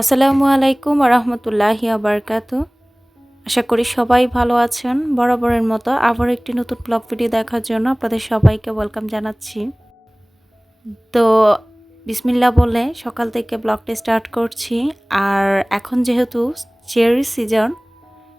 আসসালামু আলাইকুম রহমতুল্লাহি আবরকাত। আশা করি সবাই ভালো আছেন। বরাবরের মতো আবার একটি নতুন ব্লগ ভিডিও দেখার জন্য আপনাদের সবাইকে ওয়েলকাম জানাচ্ছি। তো বিসমিল্লা বলে সকাল থেকে ব্লগটি স্টার্ট করছি। আর এখন যেহেতু চেরি সিজন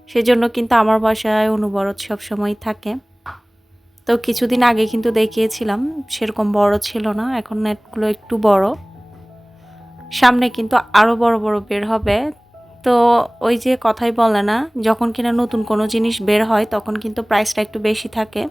সেজন্য কিন্তু আমার বাসায় অনুবরত সবসময় থাকে। তো কিছুদিন আগে কিন্তু দেখিয়েছিলাম, সেরকম বড় ছিল না, এখন নেটগুলো একটু বড়। সামনে কিন্তু আরও বড় বড় বের হবে। তো ওই যে কথাই বলে না, যখন কিনা নতুন কোনো জিনিস বের হয়, তখন কিন্তু প্রাইসটা একটু বেশি থাকে।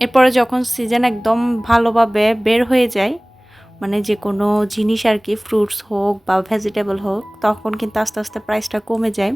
এরপরে যখন সিজন একদম ভালোভাবে বের হয়ে যায় মানে যে কোনো জিনিস আর কি ফ্রুটস হোক বা ভেজিটেবল হোক, তখন কিন্তু আস্তে আস্তে প্রাইসটা কমে যায়।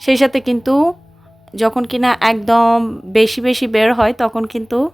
সেই সাথে কিন্তু যখন কিনা একদম বেশি বেশি বের হয়, তখন কিন্তু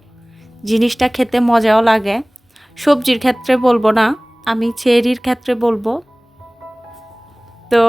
জিনিসটা খেতে মজাও লাগে। সবজির ক্ষেত্রে বলব না আমি চেরির ক্ষেত্রে বলব। তো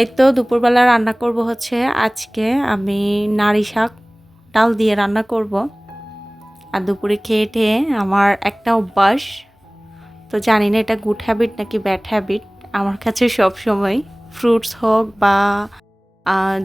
এই তো দুপুরবেলা রান্না করব হচ্ছে, আজকে আমি নারী শাক, ডাল দিয়ে রান্না করব। আর দুপুরে খেয়ে টেয়ে আমার একটা অভ্যাস, তো জানি না এটা গুড হ্যাবিট নাকি ব্যাড হ্যাবিট আমার কাছে সব সময় ফ্রুটস হোক বা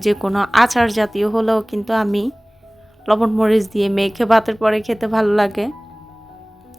যে কোনো আচার জাতীয় হলেও কিন্তু আমি লবণ মরিচ দিয়ে মেখে ভাতের পরে খেতে ভালো লাগে।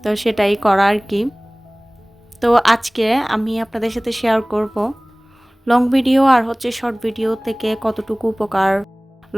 তো সেটাই করা আর কি। তো আজকে আমি আপনাদের সাথে শেয়ার করব লং ভিডিও আর হচ্ছে শর্ট ভিডিও থেকে কতটুকু উপকার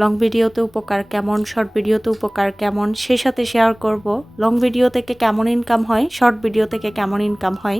লং ভিডিওতে উপকার কেমন শর্ট ভিডিওতে উপকার কেমন, সে সাথে শেয়ার করব। লং ভিডিও থেকে কেমন ইনকাম হয় শর্ট ভিডিও থেকে কেমন ইনকাম হয়,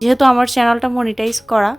যেহেতু আমার চ্যানেলটা মনিটাইজ করা।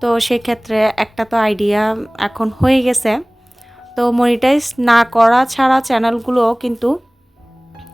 তো সেক্ষেত্রে একটা তো আইডিয়া এখন হয়ে গেছে। তো মনিটাইজ না করা ছাড়া চ্যানেলগুলো কিন্তু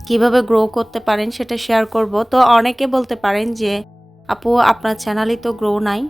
কীভাবে গ্রো করতে পারেন সেটা শেয়ার করব। তো অনেকে বলতে পারেন যে, আপু, আপনার চ্যানেলই তো গ্রো নাই।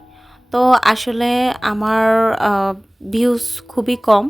তো আসলে আমার ভিউজ খুবই কম।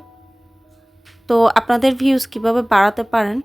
তো আপনাদের ভিউজ কীভাবে বাড়াতে পারেন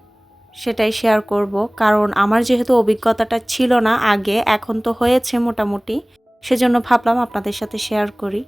সেটাই শেয়ার করব। কারণ আমার যেহেতু অভিজ্ঞতাটা ছিল না আগে, এখন তো হয়েছে মোটামুটি। সেজন্য ভাবলাম আপনাদের সাথে শেয়ার করি।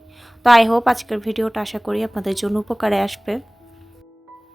তো আই হোপ আজকের ভিডিওটা আশা করি আপনাদের জন্য উপকারে আসবে।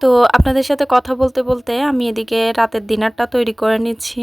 তো আপনাদের সাথে কথা বলতে বলতে আমি এদিকে রাতের ডিনারটা তৈরি করে নিচ্ছি।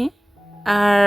আর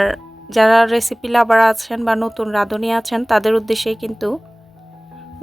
যারা রেসিপি লাভার আছেন বা নতুন রাঁধুনি আছেন, তাদের উদ্দেশ্যেই কিন্তু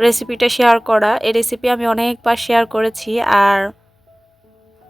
রেসিপিটা শেয়ার করা। এই রেসিপি আমি অনেকবার শেয়ার করেছি আর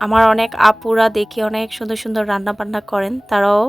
আমার অনেক আপুরা দেখি অনেক সুন্দর সুন্দর রান্না বান্না করেন, তারাও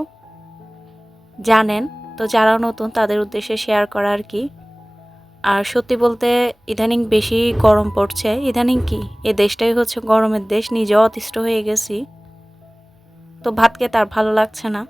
জানেন। তো যারা নতুন, তাদের উদ্দেশ্যে শেয়ার করা আর কি। আর সত্যি বলতে ইদানিং বেশি গরম পড়ছে। ইদানিং কি? এ দেশটাই হচ্ছে গরমের দেশ নিজে অতিষ্ঠ হয়ে গেছি। তো ভাত খেতে আর ভালো লাগছে না।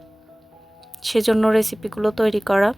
সেজন্য রেসিপিগুলো তৈরি করা।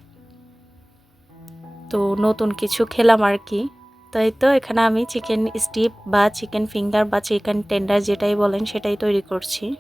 তো নতুন কিছু খেলাম আর কি। তাই তো এখানে আমি চিকেন স্টিপ বা চিকেন ফিঙ্গার বা চিকেন টেন্ডার যেটাই বলেন সেটাই তৈরি করছি।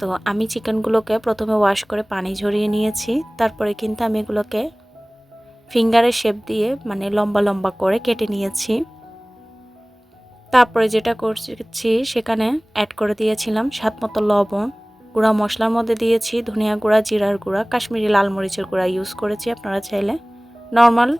তো আমি চিকেনগুলোকে প্রথমে ওয়াশ করে পানি ঝরিয়ে নিয়েছি। তারপরে কিন্তু আমি এগুলোকে ফিঙ্গারের শেপ দিয়ে মানে লম্বা লম্বা করে কেটে নিয়েছি। তারপরে যেটা করছি, সেখানে অ্যাড করে দিয়েছিলাম স্বাদ মতো লবণ, গুঁড়া মশলার মধ্যে দিয়েছি, ধনিয়া গুঁড়া, জিরার গুঁড়া, কাশ্মীরি লাল মরিচের গুঁড়া ইউজ করেছি আপনারা চাইলে। নর্মাল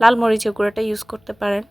লাল মরিচের গুঁড়াটা ইউজ করতে পারেন।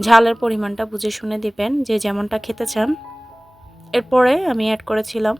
ঝালের পরিমাণটা বুঝে শুনে দিবেন, যে যেমনটা খেতে চান। এরপরে আমি অ্যাড করেছিলাম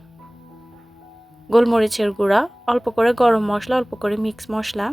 গোলমরিচের গুঁড়া, অল্প করে গরম মশলা, অল্প করে মিক্স মশলা।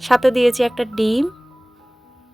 সাথে দিয়েছি একটা ডিম,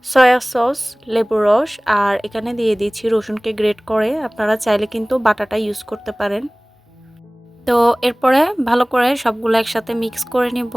সয়া সস, লেবু রস, আর এখানে দিয়ে দিয়েছি রসুনকে গ্রেট করে। আপনারা চাইলে কিন্তু বাটাটা ইউজ করতে পারেন। তো এরপরে ভালো করে সবগুলো একসাথে মিক্স করে নিব।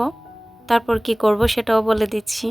তারপর কি করব সেটাও বলে দিচ্ছি।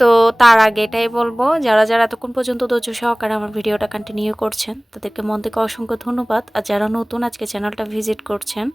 তো তার আগে এটাই বলব, যারা যারা এতক্ষণ পর্যন্ত ধৈর্য সহকারে আমার ভিডিওটা কন্টিনিউ করছেন, তাদেরকে মন থেকে অসংখ্য ধন্যবাদ। আর যারা নতুন আজকে চ্যানেলটা ভিজিট করছেন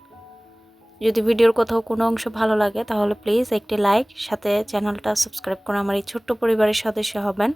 যদি ভিডিওর কোথাও কোনো অংশ ভালো লাগে, তাহলে প্লিজ একটি লাইক সাথে চ্যানেলটা সাবস্ক্রাইব করে আমার এই ছোট্ট পরিবারের সদস্য হবেন।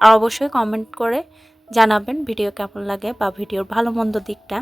আর অবশ্যই কমেন্ট করে জানাবেন ভিডিও কেমন লাগে বা ভিডিওর ভালো মন্দ দিকটা।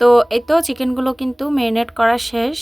তো এই তো চিকেনগুলো কিন্তু ম্যারিনেট করা শেষ।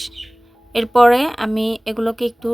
এরপরে আমি এগুলোকে একটু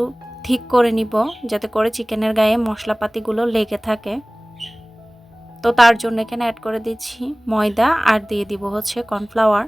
ঠিক করে নিব, যাতে করে চিকেনের গায়ে মশলাপাতিগুলো লেগে থাকে। তো তার জন্য এখানে অ্যাড করে দিচ্ছি ময়দা, আর দিয়ে দিব হচ্ছে কর্নফ্লাওয়ার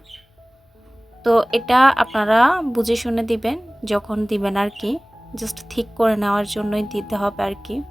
তো এটা আপনারা বুঝে শুনে দিবেন, যখন দিবেন আর কি। জাস্ট ঠিক করে নেওয়ার জন্যই দিতে হবে আর কি।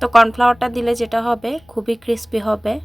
তো কর্নফ্লাওয়ারটা দিলে যেটা হবে, খুবই ক্রিস্পি হবে।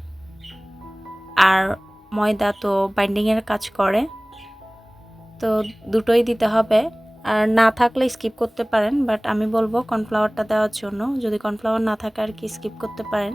আর ময়দা তো বাইন্ডিংয়ের কাজ করে। তো দুটোই দিতে হবে। আর না থাকলে স্কিপ করতে পারেন বাট আমি বলব কর্নফ্লাওয়ারটা দেওয়ার জন্য। যদি কর্নফ্লাওয়ার না থাকে আর কি স্কিপ করতে পারেন।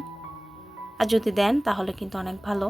আর যদি দেন, তাহলে কিন্তু অনেক ভালো।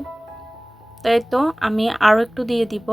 তাই তো আমি আরও একটু দিয়ে দিব।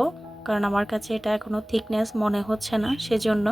কারণ আমার কাছে এটা এখনও থিকনেস মনে হচ্ছে না, সেজন্য।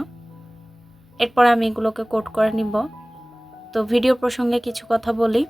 এরপর আমি এগুলোকে কোট করে নিব। তো ভিডিও প্রসঙ্গে কিছু কথা বলি।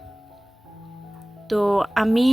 তো আমি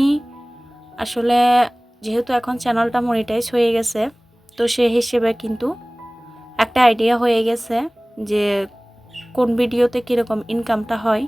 আসলে যেহেতু এখন চ্যানেলটা মনিটাইজ হয়ে গেছে, তো সে হিসেবে কিন্তু একটা আইডিয়া হয়ে গেছে যে কোন ভিডিওতে কীরকম ইনকামটা হয়।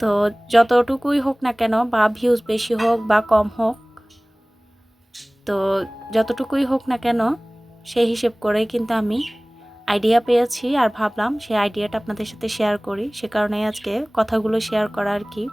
তো যতটুকুই হোক না কেন, বা ভিউজ বেশি হোক বা কম হোক তো যতটুকুই হোক না কেন, সেই হিসেব করেই কিন্তু আমি আইডিয়া পেয়েছি আর ভাবলাম সেই আইডিয়াটা আপনাদের সাথে শেয়ার করি। সে কারণেই আজকে কথাগুলো শেয়ার করা আর কি।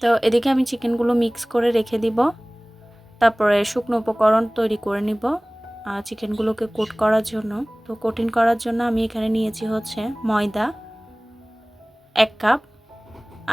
তো এদিকে আমি চিকেনগুলো মিক্স করে রেখে দিব। তারপরে শুকনো উপকরণ তৈরি করে নিব চিকেনগুলোকে কোট করার জন্য। তো কোটিং করার জন্য আমি এখানে নিয়েছি হচ্ছে ময়দা, এক কাপ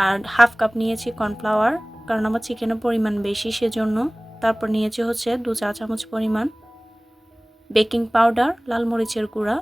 আর হাফ কাপ নিয়েছি কর্নফ্লাওয়ার কারণ আমার চিকেনের পরিমাণ বেশি সেজন্য। তারপর নিয়েছি হচ্ছে দু চা চামচ পরিমাণ বেকিং পাউডার, লাল মরিচের গুঁড়া,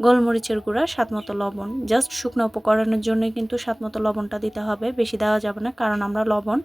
গোলমরিচের গুঁড়া, স্বাদ মতো লবণ। জাস্ট শুকনো উপকরণের জন্য কিন্তু স্বাদ মতো লবণটা দিতে হবে, বেশি দেওয়া যাবে না, কারণ আমরা লবণ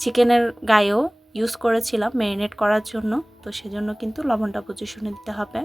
চিকেনের গায়েও ইউজ করেছিলাম ম্যারিনেট করার জন্য, তো সেজন্য কিন্তু লবণটা বুঝে শুনে দিতে হবে।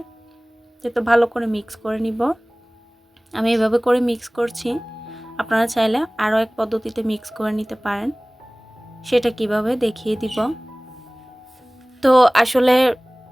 তো ভালো করে মিক্স করে নিব। আমি এভাবে করে মিক্স করছি। আপনারা চাইলে আরও এক পদ্ধতিতে মিক্স করে নিতে পারেন। সেটা কীভাবে দেখিয়ে দিব। তো আসলে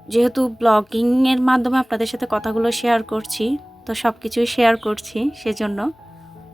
যেহেতু ব্লগিংয়ের মাধ্যমে আপনাদের সাথে কথাগুলো শেয়ার করছি, তো সব কিছুই শেয়ার করছি, সেজন্য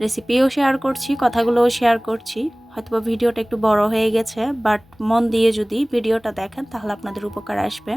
রেসিপিও শেয়ার করছি, কথাগুলোও শেয়ার করছি। হয়তোবা ভিডিওটা একটু বড় হয়ে গেছে বাট মন দিয়ে যদি ভিডিওটা দেখেন, তাহলে আপনাদের উপকার আসবে।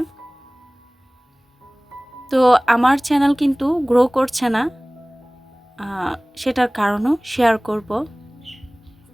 তো আমার চ্যানেল কিন্তু গ্রো করছে না সেটার কারণও শেয়ার করব।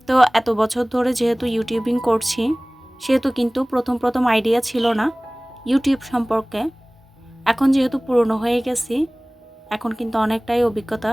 তো এত বছর ধরে যেহেতু ইউটিউবিং করছি সেহেতু কিন্তু প্রথম প্রথম আইডিয়া ছিল না ইউটিউব সম্পর্কে। এখন যেহেতু পুরনো হয়ে গেছি, এখন কিন্তু অনেকটাই অভিজ্ঞতা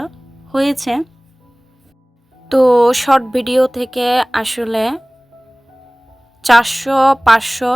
হয়েছে। তো শর্ট ভিডিও থেকে আসলে চারশো, পাঁচশো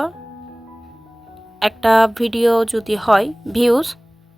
একটা ভিডিও যদি হয় ভিউজ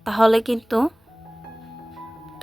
তাহলে কিন্তু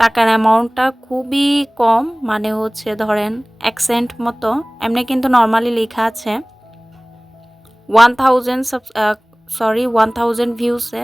টাকার অ্যামাউন্টটা খুবই কম মানে হচ্ছে ধরেন এক সেন্ট মতো। এমনি কিন্তু নর্মালি লেখা আছে। One thousand sorry one thousand ভিউসে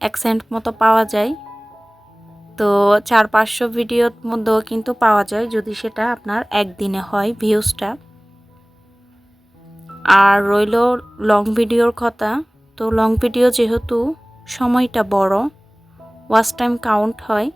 এক সেন্ট মতো পাওয়া যায়। তো চার পাঁচশো ভিডিওর মধ্যেও কিন্তু পাওয়া যায় যদি সেটা আপনার একদিনে হয় ভিউজটা আর রইল লং ভিডিওর কথা। তো লং ভিডিও যেহেতু সময়টা বড় ওয়াচ টাইম কাউন্ট হয়,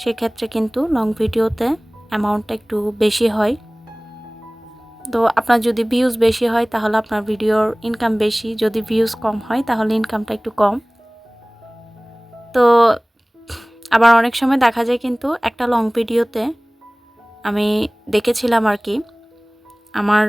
সেক্ষেত্রে কিন্তু লং ভিডিওতে অ্যামাউন্টটা একটু বেশি হয়। তো আপনার যদি ভিউজ বেশি হয়, তাহলে আপনার ভিডিওর ইনকাম বেশি। যদি ভিউজ কম হয়, তাহলে ইনকামটা একটু কম। তো আবার অনেক সময় দেখা যায় কিন্তু, একটা লং ভিডিওতে আমি দেখেছিলাম আর কি, আমার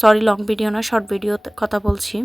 সরি লং ভিডিও না শর্ট ভিডিওতে কথা বলছি।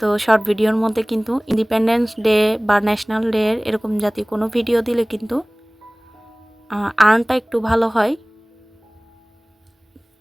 তো শর্ট ভিডিওর মধ্যে কিন্তু ইন্ডিপেন্ডেন্স ডে বা ন্যাশনাল ডে এরকম জাতীয় কোনো ভিডিও দিলে কিন্তু আর্নটা একটু ভালো হয়।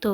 তো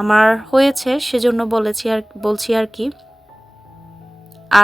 আমার হয়েছে সেজন্য বলেছি আর, বলছি আর কি।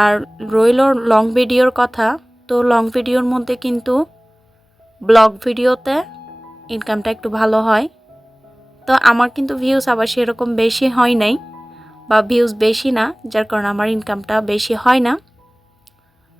আর রইল লং ভিডিওর কথা, তো লং ভিডিওর মধ্যে কিন্তু ব্লগ ভিডিওতে ইনকামটা একটু ভালো হয়। তো আমার কিন্তু ভিউজ আবার সেরকম বেশি হয় নাই, বা ভিউজ বেশি না, যার কারণে আমার ইনকামটা বেশি হয় না।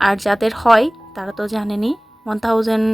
আর যাদের হয়, তারা তো জানেনি one thousand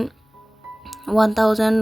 one thousand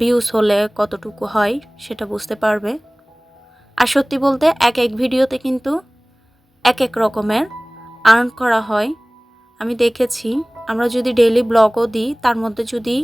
views হলে কতটুকু হয় সেটা বুঝতে পারবে। আর সত্যি বলতে এক এক ভিডিওতে কিন্তু এক এক রকমের আর্ন করা হয়। আমি দেখেছি, আমরা যদি ডেলি ব্লগও দিই, তার মধ্যে যদি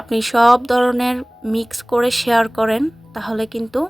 আপনি সব ধরনের মিক্স করে শেয়ার করেন, তাহলে কিন্তু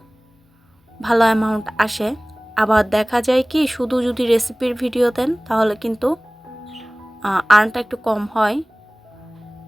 ভালো অ্যামাউন্ট আসে। আবার দেখা যায় কি, শুধু যদি রেসিপির ভিডিও দেন, তাহলে কিন্তু আর্নটা একটু কম হয়।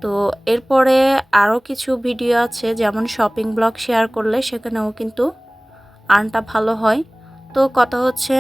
তো এরপরে আরও কিছু ভিডিও আছে, যেমন শপিং ব্লগ শেয়ার করলে সেখানেও কিন্তু আর্নটা ভালো হয়। তো কথা হচ্ছে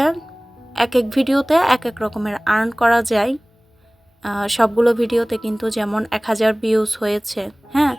এক এক ভিডিওতে এক এক রকমের আর্ন করা যায়। সবগুলো ভিডিওতে কিন্তু যেমন এক হাজার ভিউজ হয়েছে হ্যাঁ?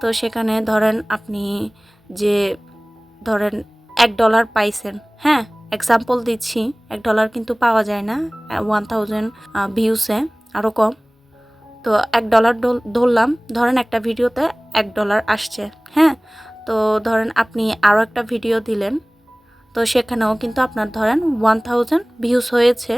তো সেখানে ধরেন আপনি যে, ধরেন এক ডলার পাইছেন হ্যাঁ? এক্সাম্পল দিচ্ছি, এক ডলার কিন্তু পাওয়া যায় না ওয়ান থাউজেন্ড ভিউসে আরও কম। তো এক ডলার ধরলাম। ধরেন একটা ভিডিওতে এক ডলার আসছে হ্যাঁ? তো ধরেন আপনি আরও একটা ভিডিও দিলেন, তো সেখানেও কিন্তু আপনার ধরেন ওয়ান থাউজেন্ড ভিউস হয়েছে।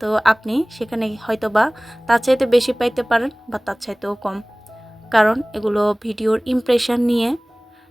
তো আপনি সেখানে হয়তো বা তার চাইতে বেশি পাইতে পারেন বা তার চাইতেও কম। কারণ এগুলো ভিডিওর ইমপ্রেশন নিয়ে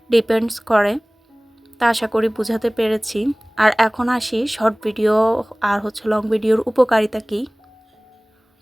ডিপেন্ডস করে। তা আশা করি বুঝাতে পেরেছি। আর এখন আসি শর্ট ভিডিও আর হচ্ছে লং ভিডিওর উপকারিতা কী?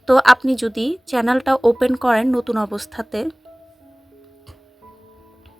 তো আপনি যদি চ্যানেলটা ওপেন করেন নতুন অবস্থাতে,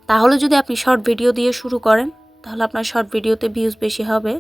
তাহলে যদি আপনি শর্ট ভিডিও দিয়ে শুরু করেন, তাহলে আপনার শর্ট ভিডিওতে ভিউজ বেশি হবে।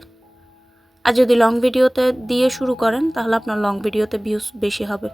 আর যদি লং ভিডিওতে দিয়ে শুরু করেন, তাহলে আপনার লং ভিডিওতে ভিউজ বেশি হবে।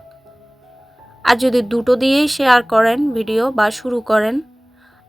আর যদি দুটো দিয়েই শেয়ার করেন ভিডিও বা শুরু করেন,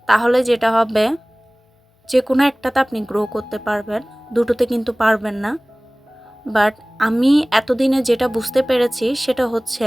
তাহলে যেটা হবে, যে কোনো একটাতে আপনি গ্রো করতে পারবেন, দুটোতে কিন্তু পারবেন না। বাট আমি এতদিনে যেটা বুঝতে পেরেছি সেটা হচ্ছে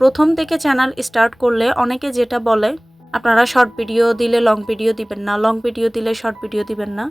প্রথম থেকে চ্যানেল স্টার্ট করলে অনেকে যেটা বলে, আপনারা শর্ট ভিডিও দিলে লং ভিডিও দিবেন না লং ভিডিও দিলে শর্ট ভিডিও দিবেন না।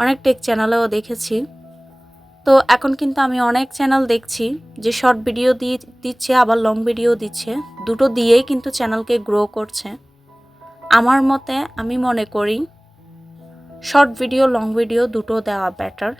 অনেক টেক চ্যানেলেও দেখেছি। তো এখন কিন্তু আমি অনেক চ্যানেল দেখছি যে শর্ট ভিডিও দিয়ে দিচ্ছে, আবার লং ভিডিও দিচ্ছে। দুটো দিয়েই কিন্তু চ্যানেলকে গ্রো করছে। আমার মতে আমি মনে করি শর্ট ভিডিও লং ভিডিও দুটো দেওয়া বেটার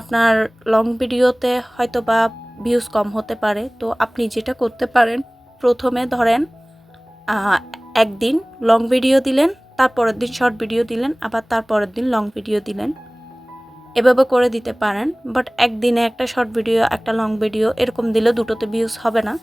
আপনার লং ভিডিওতে হয়তো বা ভিউজ কম হতে পারে, তো আপনি যেটা করতে পারেন, প্রথমে ধরেন একদিন লং ভিডিও দিলেন, তারপরের দিন শর্ট ভিডিও দিলেন, আবার তারপরের দিন লং ভিডিও দিলেন। এভাবে করে দিতে পারেন বাট একদিনে একটা শর্ট ভিডিও একটা লং ভিডিও এরকম দিলে দুটোতে ভিউজ হবে না।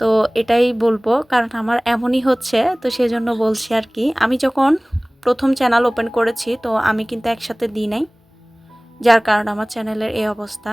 তো এটাই বলব, কারণ আমার এমনই হচ্ছে, তো সেই জন্য বলছি আর কি। আমি যখন প্রথম চ্যানেল ওপেন করেছি, তো আমি কিন্তু একসাথে দিই নাই। যার কারণে আমার চ্যানেলের এই অবস্থা।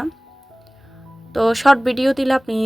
তো শর্ট ভিডিও দিলে আপনি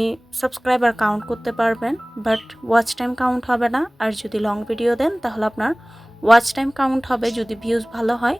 সাবস্ক্রাইবার কাউন্ট করতে পারবেন বাট ওয়াচ টাইম কাউন্ট হবে না। আর যদি লং ভিডিও দেন, তাহলে আপনার ওয়াচ টাইম কাউন্ট হবে। যদি ভিউজ ভালো হয়,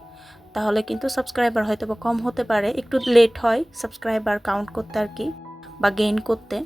তাহলে কিন্তু সাবস্ক্রাইবার হয়তো বা কম হতে পারে। একটু লেট হয় সাবস্ক্রাইবার কাউন্ট করতে আর কি, বা গেইন করতে।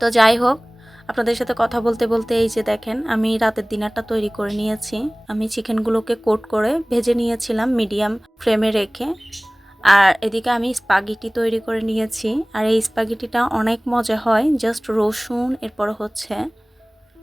তো যাই হোক আপনাদের সাথে কথা বলতে বলতে এই যে দেখেন, আমি রাতের ডিনারটা তৈরি করে নিয়েছি। আমি চিকেনগুলোকে কোট করে ভেজে নিয়েছিলাম মিডিয়াম ফ্লেমে রেখে। আর এদিকে আমি স্পাগেটি তৈরি করে নিয়েছি। আর এই স্পাগেটিটা অনেক মজা হয়, জাস্ট রসুন, এরপরে হচ্ছে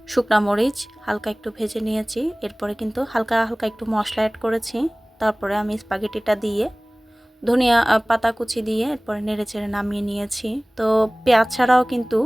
শুকনা মরিচ, হালকা একটু ভেজে নিয়েছি। এরপরে কিন্তু হালকা হালকা একটু মশলা অ্যাড করেছি। তারপরে আমি স্পাগেটিটা দিয়ে ধনিয়া পাতা কুচি দিয়ে এরপরে নেড়ে চেড়ে নামিয়ে নিয়েছি। তো পেঁয়াজ ছাড়াও কিন্তু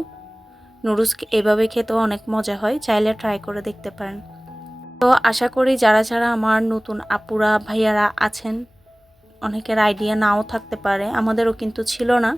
নুডলস এভাবে খেতেও অনেক মজা হয়, চাইলে ট্রাই করে দেখতে পারেন। তো আশা করি যারা যারা আমার নতুন আপুরা, ভাইয়ারা আছেন, অনেকের আইডিয়া নাও থাকতে পারে, আমাদেরও কিন্তু ছিল না,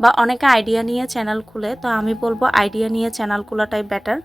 বা অনেকে আইডিয়া নিয়ে চ্যানেল খুলে, তো আমি বলব আইডিয়া নিয়ে চ্যানেল খোলাটাই বেটার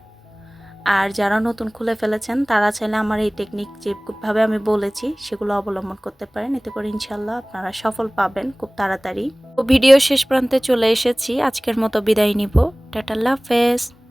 আর যারা নতুন খুলে ফেলেছেন, তারা চাইলে আমার এই টেকনিক যেভাবে আমি বলেছি, সেগুলো অবলম্বন করতে পারেন। এতে করে ইনশাল্লাহ আপনারা সফল পাবেন খুব তাড়াতাড়ি। ও ভিডিও শেষ প্রান্তে চলে এসেছি। আজকের মতো বিদায় নিব। টাটাল্লাহ লাফেজ